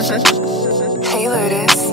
Hey, Lotus.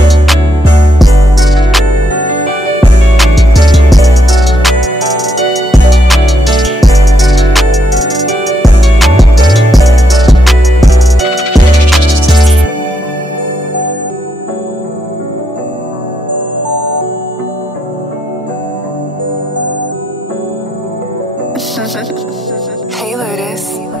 Hey, Lotus.